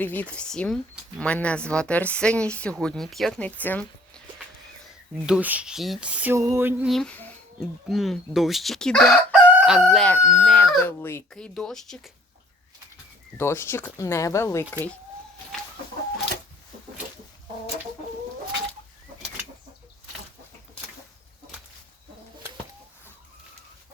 Привіт всім! Мене звати Арсеній. Сьогодні п'ятниця. Дощить сьогодні. Ну, Дощик іде, але невеликий дощик. Дощик невеликий.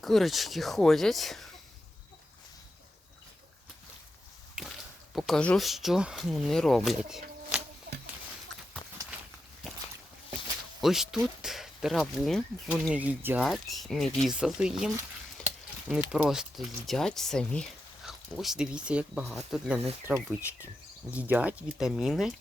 Курочки ходять. Покажу, що вони роблять. Ось тут траву вони їдять, не різали їм. Вони просто їдять самі. Ось дивіться, як багато для них травички. Їдять вітаміни.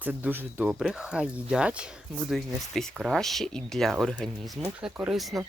Це дуже добре. Хай їдять, будуть нестись краще і для організму все корисно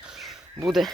буде.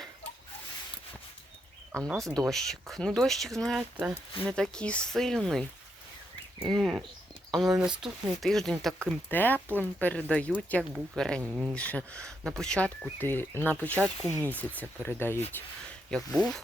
А в нас дощик. Ну, дощик, знаєте, не такий сильний. Ну, але наступний тиждень таким теплим передають, як був раніше. На початку ти, на початку місяця передають, як був.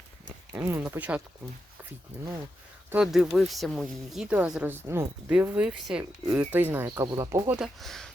Ну, на початку квітня. Ну, хто дивився мої відео, зроз... ну, дивився, е, той знає, яка була погода,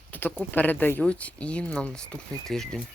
то таку передають і на наступний тиждень.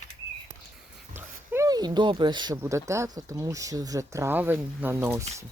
І добре, що буде тепло, тому що вже травень на носі.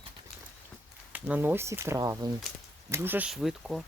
На носі травень. Дуже швидко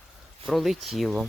пролетіло.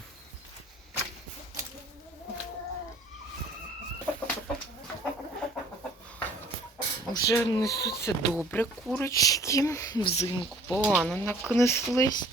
Вже несуться добре курочки. Взимку погано накнеслись.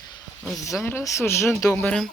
Зараз уже добре.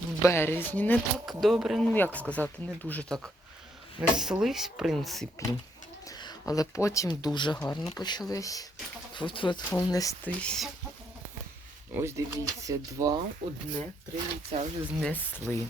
В березні не так добре. Ну як сказати, не дуже так неслись, в принципі. Але потім дуже гарно почались нестись. Ось дивіться, два, одне, три яйця вже знесли.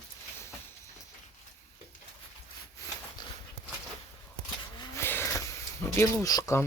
Білушка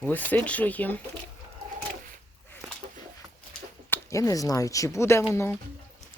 висиджує. Я не знаю, чи буде воно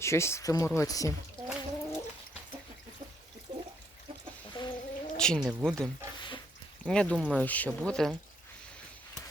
щось в цьому році. Чи не буде? Я думаю, що буде.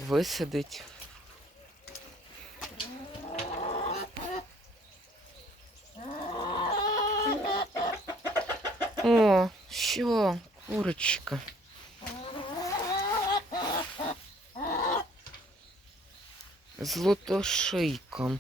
Висадить. О, що, курочка. Злотошийка.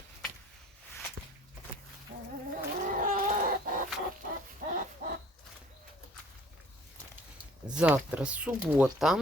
Завтра субота.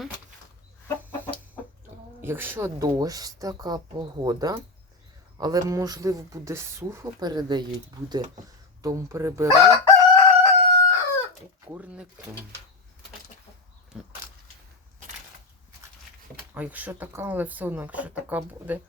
Якщо дощ, така погода, але можливо буде сухо передають, буде, тому приберу курником. А якщо така, але все одно, якщо така буде,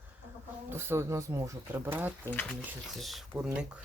то все одно зможу прибрати, тому що це ж курник,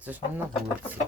це ж не на вулиці.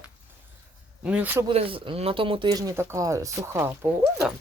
Ну, якщо буде на тому тижні така суха погода,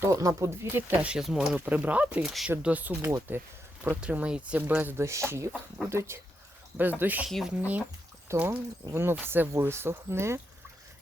то на подвір'ї теж я зможу прибрати, якщо до суботи протримається без дощів, будуть без дощів дні, то воно все висохне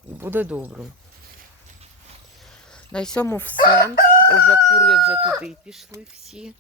і буде добре. На цьому все. Уже кури вже туди пішли всі.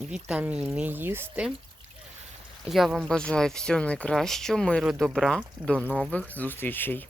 Вітаміни їсти. Я вам бажаю всього найкращого, миру, добра. До нових зустрічей.